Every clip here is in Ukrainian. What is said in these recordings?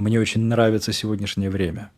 Мне очень нравится сегодняшнее время.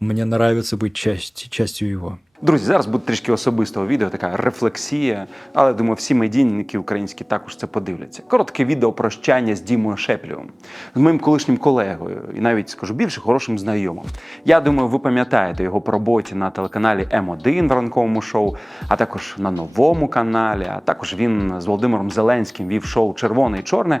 Мне нравится быть часть, частью его. Друзі, зараз буде трішки особистого відео, така рефлексія, але думаю, всі медійники українські також це подивляться. Коротке відео прощання з Дімою Шепелєвим, з моїм колишнім колегою, і навіть скажу більше, хорошим знайомим. Я думаю, ви пам'ятаєте його по роботі на телеканалі М1 в ранковому шоу, а також на новому каналі. А також він з Володимиром Зеленським вів шоу Червоне і Чорне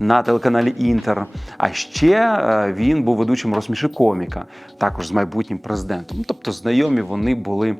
на телеканалі Інтер. А ще е, він був ведучим розсміши коміка, також з майбутнім президентом. Тобто знайомі вони були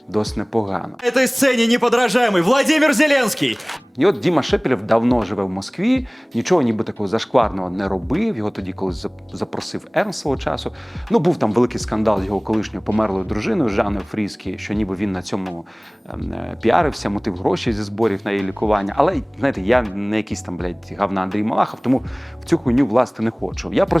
досить непогано. Этой сцене неподражаемый Владимир Зеленский. І от Діма Шепелєв давно живе в Москві, нічого ніби такого зашкварного не робив. Його тоді колись запросив Ерн свого часу. Ну, був там великий скандал його колишньою померлою дружиною Жанною Фріскі, що ніби він на цьому ем, е, піарився, мотив гроші зі зборів на її лікування. Але знаєте, я не якийсь там, блядь, гавна Андрій Малахов, тому в цю хуйню власти не хочу. Я про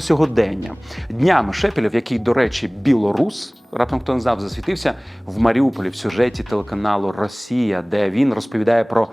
сьогодення. Днями Шепелєв, який, до речі, білорус, раптом хто не знав, засвітився в Маріуполі в сюжеті телеканалу Росія, де він розповідає про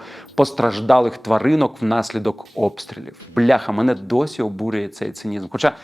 постраждалих тваринок внаслідок обстрілів. Бляха, мене досі обурює цей цинізм. Хоча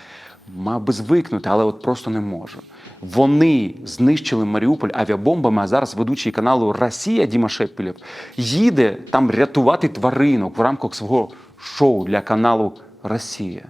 мав би звикнути, але от просто не можу. Вони знищили Маріуполь авіабомбами, а зараз ведучий каналу Росія Діма Шепелєв їде там рятувати тваринок в рамках свого шоу для каналу Росія.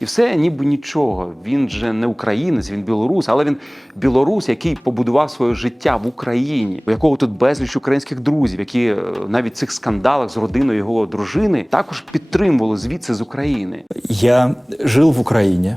І все ніби нічого. Він же не українець, він білорус, але він білорус, який побудував своє життя в Україні, у якого тут безліч українських друзів, які е, навіть в цих скандалах з родиною його дружини також підтримували звідси з України. Я жил в Украине,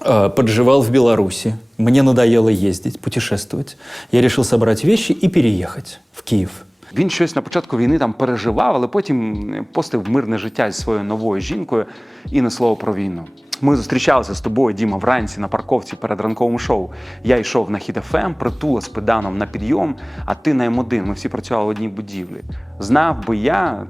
э, подживал в Беларуси. Мне надоело ездить, путешествовать. Я решил собрать вещи и переехать в Киев. Він щось на початку війни там переживав, але потім постив мирне життя зі своєю новою жінкою і не слово про війну. Ми зустрічалися з тобою, Діма, вранці на парковці перед ранковим шоу. Я йшов на хід ФМ, притула з педаном на підйом, а ти на М1. Ми всі працювали в одній будівлі. Знав би я,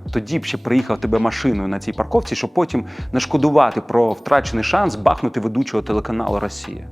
тоді б ще приїхав тебе машиною на цій парковці, щоб потім не шкодувати про втрачений шанс бахнути ведучого телеканалу Росія.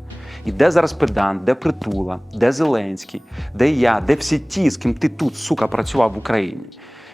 І де зараз педан, де притула, де Зеленський, де я, де всі ті, з ким ти тут, сука, працював в Україні.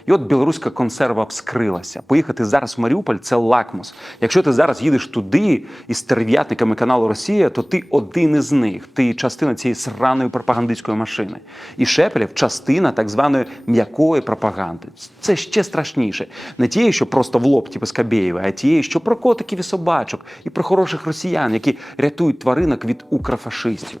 І от білоруська консерва вскрилася. Поїхати зараз в Маріуполь це лакмус. Якщо ти зараз їдеш туди із стерв'ятниками каналу Росія, то ти один із них. Ти частина цієї сраної пропагандистської машини. І Шепелєв частина так званої м'якої пропаганди. Це ще страшніше. Не тієї, що просто в лоб, типу Скабєєва, а тієї, що про котиків і собачок, і про хороших росіян, які рятують тваринок від укрофашистів.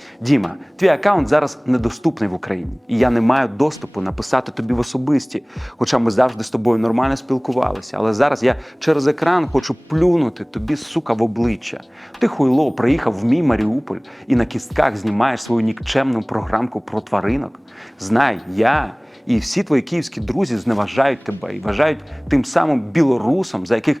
Діма, твій аккаунт зараз недоступний в Україні, і я не маю доступу написати тобі в особисті. Хоча ми завжди з тобою нормально спілкувалися. Але зараз я через екран хочу плюнути тобі, сука, в обличчя. Ти хуйло приїхав в мій Маріуполь і на кістках знімаєш свою нікчемну програмку про тваринок. Знай, я і всі твої київські друзі зневажають тебе і вважають тим самим білорусом, за яких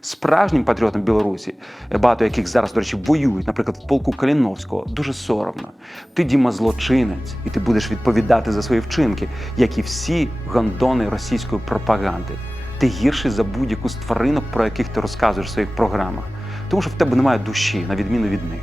справжнім патріотом Білорусі, багато яких зараз, до речі, воюють, наприклад, в полку Каліновського, дуже соромно. Ти Діма злочинець, і ти будеш відповідати за свої вчинки, як і всі гондони російської пропаганди. Ти гірший за будь-яку з тваринок, про яких ти розказуєш в своїх програмах, тому що в тебе немає душі, на відміну від них.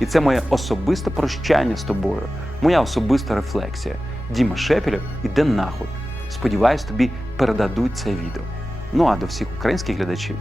І це моє особисте прощання з тобою, моя особиста рефлексія. Діма Шепелєв іде нахуй. Сподіваюсь, тобі передадуть це відео. Ну а до всіх українських глядачів,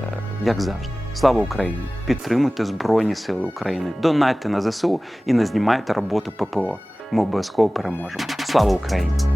е, як завжди, слава Україні! Підтримуйте Збройні Сили України, донайте на ЗСУ і не знімайте роботу ППО. Ми обов'язково переможемо. Слава Україні!